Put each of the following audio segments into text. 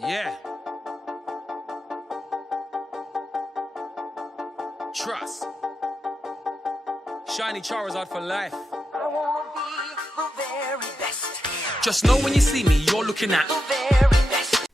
Yeah. Trust. Shiny Charizard for life. I wanna be the very best, Just know when you see me, you're looking at. the very best.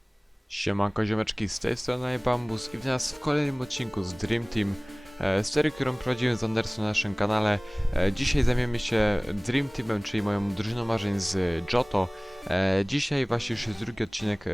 Siemanko ziomeczki, z tej strony Bambus i was w kolejnym odcinku z Dream Team e, serii, którą prowadziłem z Andersem na naszym kanale. E, dzisiaj zajmiemy się Dream Teamem, czyli moją drużyną marzeń z Johto. E, dzisiaj właśnie już jest drugi odcinek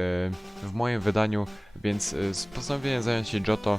w moim wydaniu, więc postanowiłem zająć się Johto.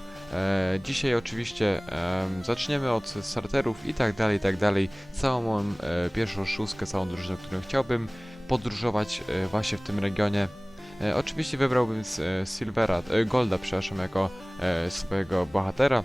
Dzisiaj oczywiście zaczniemy od starterów i tak dalej, i tak dalej. Całą moją pierwszą szóstkę, całą drużynę, którą chciałbym podróżować właśnie w tym regionie. Oczywiście wybrałbym Silvera, Golda, przepraszam, jako swojego bohatera.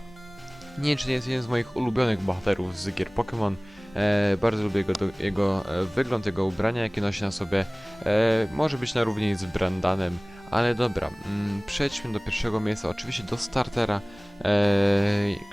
Nie wiem, czy nie jest jeden z moich ulubionych bohaterów z gier Pokémon. E, bardzo lubię jego, jego wygląd, jego ubrania, jakie nosi na sobie. E, może być na równi z Brandanem, ale dobra. Mm, przejdźmy do pierwszego miejsca, oczywiście do startera, e,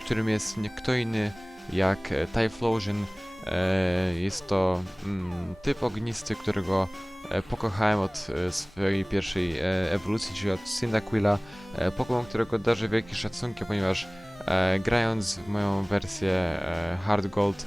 którym jest nie kto inny jak e, Typhlosion. E, jest to mm, typ ognisty, którego e, pokochałem od e, swojej pierwszej ewolucji, czyli od Cyndaquila. Pokémon, którego darzę wielki szacunkiem, ponieważ grając w moją wersję Hard Gold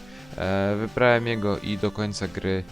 wybrałem jego i do końca gry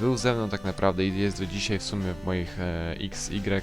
był ze mną tak naprawdę i jest do dzisiaj w sumie w moich XY.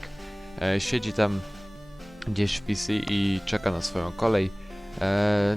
Siedzi tam gdzieś w PC i czeka na swoją kolej.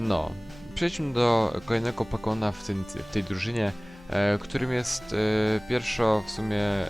No, przejdźmy do kolejnego Pokona w, tym, w tej drużynie, e, którym jest e, w sumie e,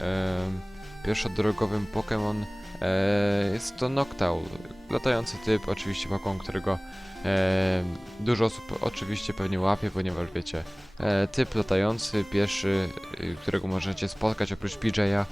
pierwszodrogowym Pokémon. E, jest to Noctowl, latający typ, oczywiście Pokemon, którego e, dużo osób oczywiście pewnie łapie, ponieważ wiecie, e, typ latający, pierwszy, y, którego możecie spotkać oprócz PJ'a,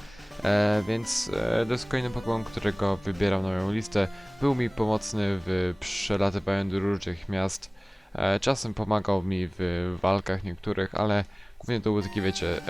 e, więc e, to jest kolejny Pokémon, którego wybieram na moją listę. Był mi pomocny w przelatywaniu do różnych miast. E, czasem pomagał mi w walkach niektórych, ale głównie to był taki, wiecie,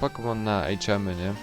Pokémon na HM, nie?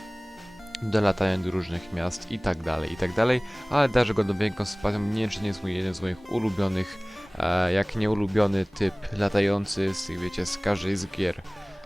Do latania do różnych miast i tak dalej, i tak dalej, ale darzę go do większą sympatią, nie czy nie jest mój jeden z moich ulubionych, e, jak nie ulubiony typ latający z wiecie, z każdej z gier.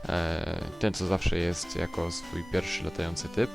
E, ten, co zawsze jest jako swój pierwszy latający typ.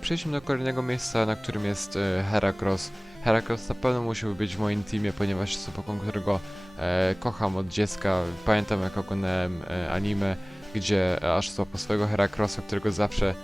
Przejdźmy do kolejnego miejsca, na którym jest Heracross. Heracross na pewno musiał być w moim teamie, ponieważ jest Pokemon, którego e, kocham od dziecka. Pamiętam jak oglądałem e, anime, gdzie aż po swojego Heracrossa, którego zawsze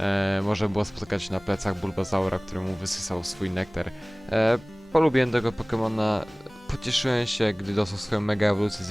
e, można było spotkać na plecach Bulbasaura, który mu wysysał swój nektar. E, polubiłem tego Pokemona, pocieszyłem się, gdy dostał swoją mega ewolucję z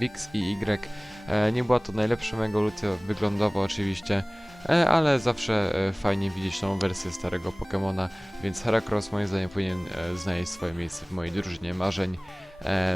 Vix i Y. E, nie była to najlepsza mega ewolucja wyglądowo oczywiście, e, ale zawsze e, fajnie widzieć nową wersję starego Pokemona, więc Heracross moim zdaniem powinien znaleźć swoje miejsce w mojej drużynie marzeń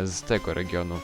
z tego regionu.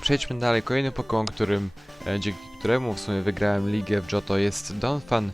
Przejdźmy dalej. Kolejny Pokémon, którym, dzięki któremu w sumie wygrałem ligę w Johto jest Donphan.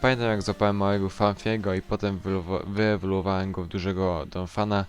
Pamiętam jak złapałem małego Fanfiego i potem wyewoluowałem go w dużego Donphana.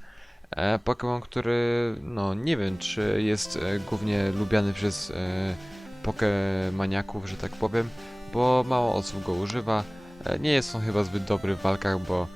E, Pokémon, który no nie wiem czy jest e, głównie lubiany przez e, Pokemaniaków, że tak powiem, bo mało osób go używa. E, nie jest on chyba zbyt dobry w walkach, bo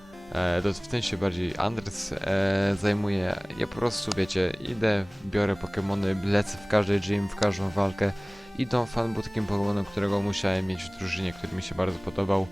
w tym się bardziej Anders e, zajmuje. Ja po prostu wiecie, idę, biorę Pokemony, lecę w każdej gym, w każdą walkę. I Donphan był takim Pokemonem, którego musiałem mieć w drużynie, który mi się bardzo podobał.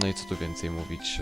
No i co tu więcej mówić.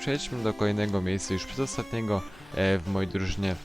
Przejdźmy do kolejnego miejsca, już przedostatniego w mojej drużynie.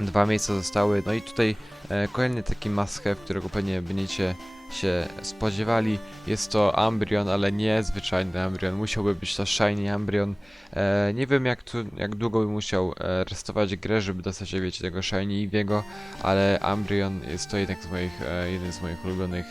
Dwa miejsca zostały, no i tutaj e, kolejny taki have, którego pewnie będziecie się spodziewali. Jest to Ambrion, ale nie zwyczajny Ambrion. Musiałby być to Shiny Ambrion. E, nie wiem jak, tu, jak długo bym musiał e, restować grę, żeby dostać, wiecie, tego Shiny Eevee'ego, ale Ambrion jest to jednak z moich, e, jeden z moich ulubionych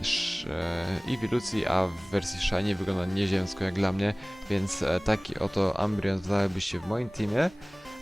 sz, e, ewolucji, a w wersji Shiny wygląda nieziemsko jak dla mnie, więc e, taki oto Ambrion znalazłby się w moim teamie.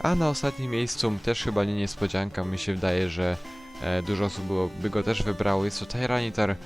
A na ostatnim miejscu też chyba nie niespodzianka, mi się wydaje, że e, dużo osób było, by go też wybrało. Jest to Tyranitar,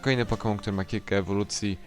kolejny Pokémon, który ma kilka ewolucji.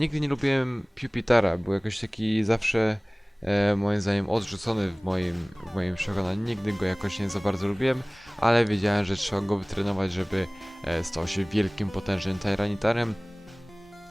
Nigdy nie lubiłem Pupitara, był jakoś taki zawsze e, moim zdaniem odrzucony w moim, w moim przekonaniu. Nigdy go jakoś nie za bardzo lubiłem, ale wiedziałem, że trzeba go wytrenować, żeby e, stał się wielkim, potężnym Tyranitarem.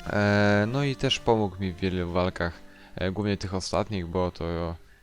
E, no i też pomógł mi w wielu walkach, e, głównie tych ostatnich, bo to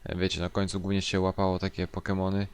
e, wiecie, na końcu głównie się łapało takie Pokémony.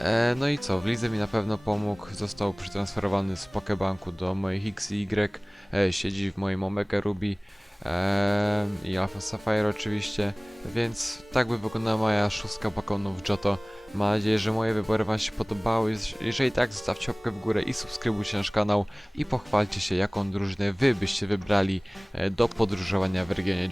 E, no i co, w lidze mi na pewno pomógł, został przetransferowany z Pokebanku do moich X i Y, e, siedzi w moim Omega Ruby e, i Alpha Sapphire oczywiście, więc tak by wyglądała moja szóstka Pokémonów Johto. Mam nadzieję, że moje wybory Wam się podobały, jeżeli tak zostawcie łapkę w górę i subskrybujcie nasz kanał i pochwalcie się jaką drużynę Wy byście wybrali e, do podróżowania w regionie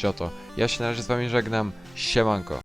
Johto. Ja się na razie z Wami żegnam, siemanko!